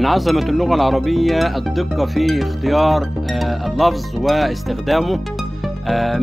من عظمة اللغة العربية الدقة في اختيار اللفظ واستخدامه.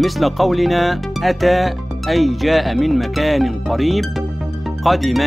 مثل قولنا أتى أي جاء من مكان قريب. قدم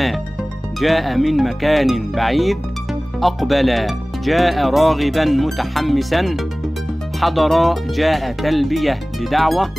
جاء من مكان بعيد. أقبل جاء راغبا متحمسا. حضر جاء تلبية لدعوة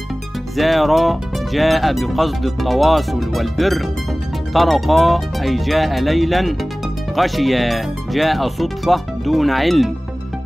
زار جاء بقصد التواصل والبر. طرق أي جاء ليلا. غشي جاء صدفة دون علم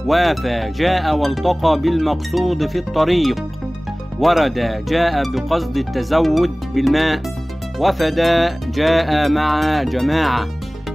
وافى جاء والتقى بالمقصود في الطريق ورد جاء بقصد التزود بالماء وفد جاء مع جماعة.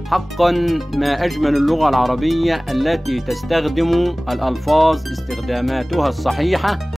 حقا ما أجمل اللغة العربية التي تستخدم الألفاظ استخداماتها الصحيحة